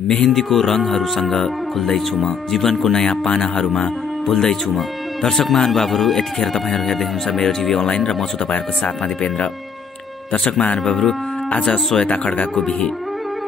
मेहेन्दीको रङहरूसँग खुल्दैछु म। जीवनको नयाँ पानाहरूमा भुल्दैछु म। दर्शक महानुभावहरू यतिखेर तपाईँहरू हेर्दै हुनुहुन्छ मेरो टिभी अनलाइन र म छु तपाईँहरूको साथमा दिपेन्द्र। दर्शक महानुभावहरू आज श्वेता खड्काको बिहे।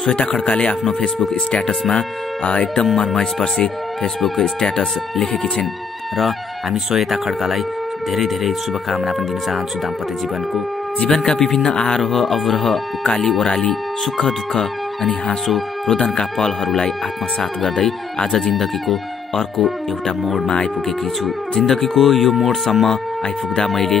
श्वेता खड्काले आफ्नो फेसबुक स्ट्याटसमा एकदम मर्मस्पर्शी फेसबुक स्ट्याटस लेखेकी छिन्। र हामी श्वेता खड्कालाई धेरै धेरै शुभकामना पनि दिन चाहन्छु दाम्पत्य जीवनको। जीवनका विभिन्न आरोह अवरोह उकाली ओह्राली सुख दुःख अनि हाँसो रोदनका पलहरूलाई आत्मसात गर्दै आज जिन्दगीको अर्को एउटा मोडमा आइपुगेकी छु। जिन्दगीको यो मोडसम्म आइपुग्दा मैले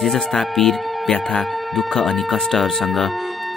जे जस्ता पीर व्यथा दुःख अनि कष्टहरूसँग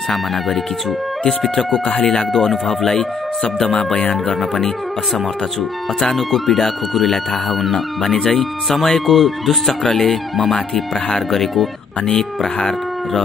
सामना गरेकी छु। त्यसभित्रको कहाली लाग्दो अनुभवलाई शब्दमा बयान गर्न पनि असमर्थ छु। अचानकको पीडा खुकुरीलाई थाहा हुन्न भने झै समयको दुश्चक्रले म माथि प्रहार गरेको अनेक प्रहार र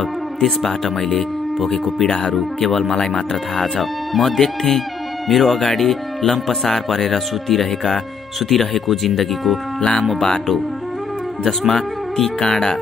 त्यसबाट मैले भोगेको पीडाहरू केवल मलाई मात्र थाहा छ। म देख्थे मेरो अगाडि लम्पसार परेर सुतिरहेका सुतिरहेको जिन्दगीको लामो बाटो जसमा ती काँडा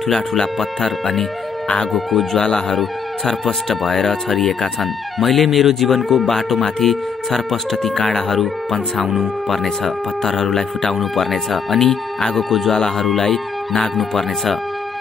ठुला ठुला पत्थर अनि आगोको ज्वालाहरू छरपष्ट भएर छरिएका छन्। मैले मेरो जीवनको बाटोमाथि छरपष्ट ती काँडाहरू पन्छाउनु पर्नेछ पत्थरहरूलाई फुटाउनु पर्नेछ अनि आगोको ज्वालाहरूलाई नाग्नु पर्नेछ।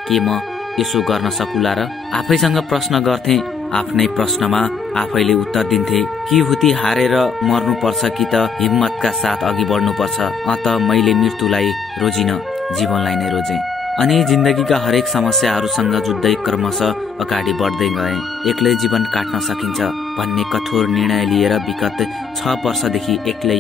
के म यसो गर्न सकुला र आफैसँग प्रश्न गर्थे? आफ्नै प्रश्नमा आफैले उत्तर दिन्थे कि हुती हारेर मर्नुपर्छ कि त हिम्मतका साथ अघि बढ्नुपर्छ? अत मैले मृत्युलाई रोजिन जीवनलाई नै रोजे। अनि जिन्दगीका हरेक समस्याहरूसँग जुत्दै क्रमशः अगाडि बढ्दै गए। एक्लै जीवन काट्न सकिन्छ भन्ने कठोर निर्णय लिएर विगत छ वर्षदेखि एक्लै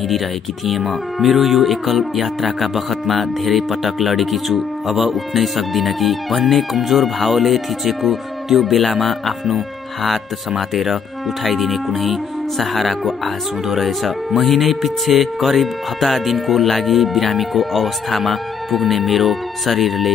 हिँडिरहेकी थिएँ म। मेरो यो एकल यात्राका बखतमा धेरै पटक लडेकी छु। अब उठ्नै सक्दिन कि? भन्ने कमजोर भावले थिचेको त्यो बेलामा आफ्नो हात समातेर उठाइदिने कुनै सहाराको आश हुँदो रहेछ। महिनै पिच्छे करिब हप्ता दिनको लागि बिरामीको अवस्थामा पुग्ने मेरो शरीरले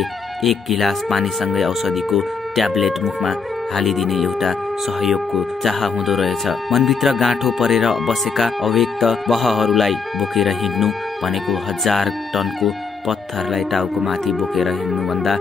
एक गिलास पानीसँगै औषधिको ट्याब्लेट मुखमा हालिदिने एउटा सहयोगको चाह हुँदो रहेछ। मनभित्र गाँठो परेर बसेका अव्यक्त बहहरूलाई बोकेर हिँड्नु भनेको हजार टनको पत्थरलाई टाउको माथि बोकेर हिँड्नुभन्दा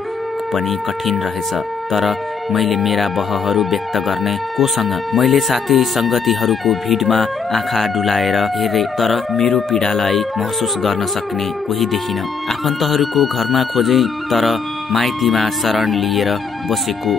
पनि कठिन रहेछ। तर मैले मेरा बहहरू व्यक्त गर्ने कोसँग मैले साथी सङ्गतिहरूको भिडमा आँखा डुलाएर हेरे तर मेरो पीडालाई महसुस गर्न सक्ने कोही देखिन। आफन्तहरूको घरमा खोजे तर माइतीमा शरण लिएर बसेको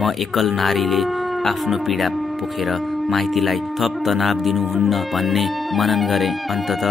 म एकल नारीले आफ्नो पीडा पोखेर माइतीलाई थप तनाव दिनुहुन्न भन्ने मनन गरे। अन्तत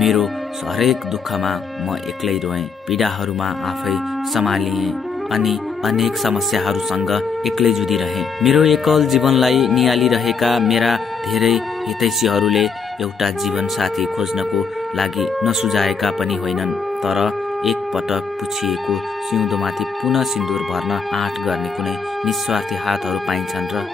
मेरो हरेक दुःखमा म एक्लै रोएँ पीडाहरूमा आफै सम्हालिएँ। अनि अनेक समस्याहरूसँग एक्लै जुधिरहे मेरो एकल जीवनलाई निहालिरहेका मेरा धेरै हितैषीहरूले एउटा जीवन साथी खोज्नको लागि नसुझाएका पनि होइनन् तर एक पटक पुछिएको सिउँदोमाथि पुनः सिन्दुर भर्न आँट गर्ने कुनै निस्वार्थी हातहरू पाइन्छन् र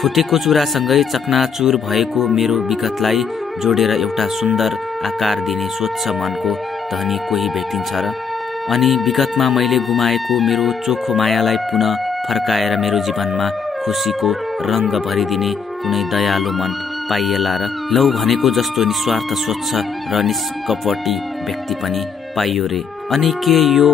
फुटेको चुरासँगै चकनाचुर भएको मेरो विगतलाई जोडेर एउटा सुन्दर आकार दिने स्वच्छ मनको धनी कोही भेटिन्छ र अनि विगतमा मैले गुमाएको मेरो चोखो मायालाई पुनः फर्काएर मेरो जीवनमा खुसीको रङ्ग भरिदिने कुनै दयालु मन पाइएला र लौ भनेको जस्तो निस्वार्थ स्वच्छ र निष्कपटी व्यक्ति पनि पाइयो रे। अनि के यो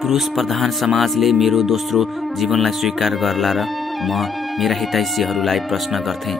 पुरुष प्रधान समाजले मेरो दोस्रो जीवनलाई स्वीकार गर्ला र म मेरा हितैषीहरूलाई प्रश्न गर्थे?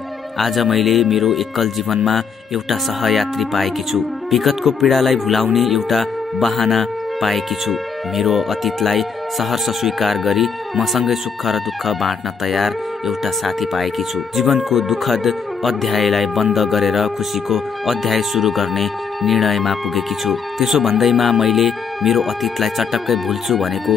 आज मैले मेरो एकल जीवनमा एउटा सहयात्री पाएकी छु। विगतको पीडालाई भुलाउने एउटा बहाना पाएकी छु। मेरो अतीतलाई सहर्ष स्वीकार गरी मसँगै सुख र दुःख बाँड्न तयार एउटा साथी पाएकी छु। जीवनको दुःखद अध्यायलाई बन्द गरेर खुसीको अध्याय सुरु गर्ने निर्णयमा पुगेकी छु। त्यसो भन्दैमा मैले मेरो अतीतलाई चटक्कै भुल्छु भनेको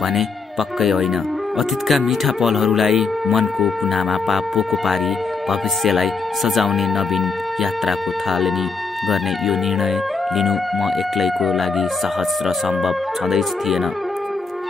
भने पक्कै होइन। अतीतका मिठा पलहरूलाई मनको कुनामा पा पोको पारी भविष्यलाई सजाउने नवीन यात्राको थालनी गर्ने यो निर्णय लिनु म एक्लैको लागि सहज र सम्भव छँदैछ थिएन।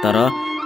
तर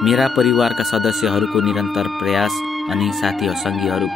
मेरा परिवारका सदस्यहरूको निरन्तर प्रयास अनि साथी सङ्गीहरू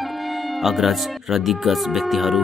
अग्रज र दिग्गज व्यक्तिहरू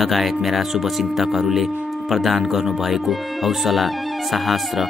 लगायत मेरा शुभचिन्तकहरूले प्रदान गर्नुभएको हौसला साहस र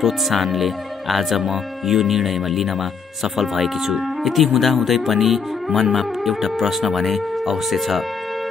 प्रोत्साहनले आज म यो निर्णयमा लिनमा सफल भएकी छु। यति हुँदाहुँदै पनि मनमा एउटा प्रश्न भने अवश्य छ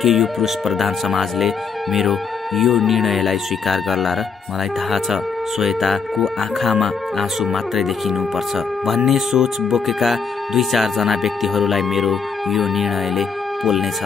के यो पुरुष प्रधान समाजले मेरो यो निर्णयलाई स्वीकार गर्ला र मलाई थाहा छ श्वेताको आँखामा आँसु मात्रै देखिनु पर्छ भन्ने सोच बोकेका दुई चारजना व्यक्तिहरूलाई मेरो यो निर्णयले पोल्नेछ।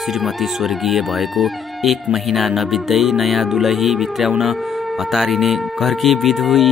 श्रीमती स्वर्गीय भएको एक महिना नबित्दै नयाँ दुलही भित्र्याउन हतारिने घरकी विधुई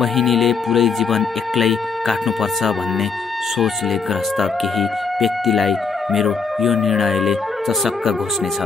बहिनीले पुरै जीवन एक्लै काट्नुपर्छ भन्ने सोचले ग्रस्त केही व्यक्तिलाई मेरो यो निर्णयले चसक्क घोष्नेछ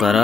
तर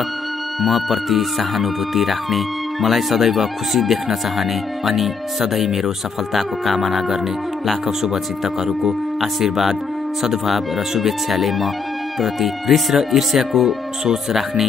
म प्रति सहानुभूति राख्ने मलाई सदैव खुसी देख्न चाहने अनि सधैँ मेरो सफलताको कामना गर्ने लाखौँ शुभचिन्तकहरूको आशीर्वाद सद्भाव र शुभेच्छाले म प्रति रिस र ईर्ष्याको सोच राख्ने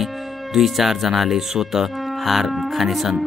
दुई चारजनाले स्वत हार खानेछन्।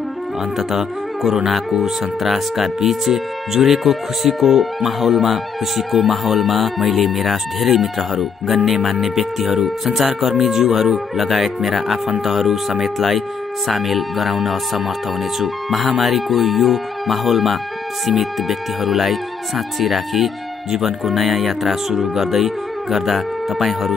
अन्तत कोरोनाको सन्तासका बीच जुरेको खुसीको माहौलमा खुसीको माहौलमा मैले मेरा धेरै मित्रहरू गन्ने मान्ने व्यक्तिहरू सञ्चारकर्मी जीवहरू लगायत मेरा आफन्तहरू समेतलाई सामेल गराउन समर्थ हुनेछु। महामारीको यो माहौलमा सीमित व्यक्तिहरूलाई साँच्ची राखी जीवनको नयाँ यात्रा सुरु गर्दै गर्दा तपाईँहरू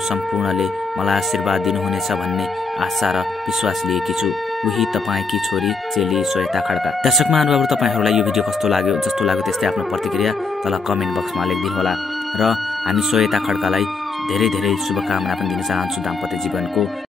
सम्पूर्णले मलाई आशीर्वाद दिनुहुनेछ भन्ने आशा र विश्वास लिएकी छु। उही तपाईँकी छोरी चेली श्वेता खड्का। दर्शक महानुभावहरू तपाईँहरूलाई यो भिडियो कस्तो लाग्यो? जस्तो लाग्यो त्यस्तै आफ्नो प्रतिक्रिया तल कमेन्ट बक्समा लेखिदिनुहोला। र हामी श्वेता खड्कालाई धेरै धेरै शुभकामना पनि दिन चाहन्छु दाम्पत्य जीवनको।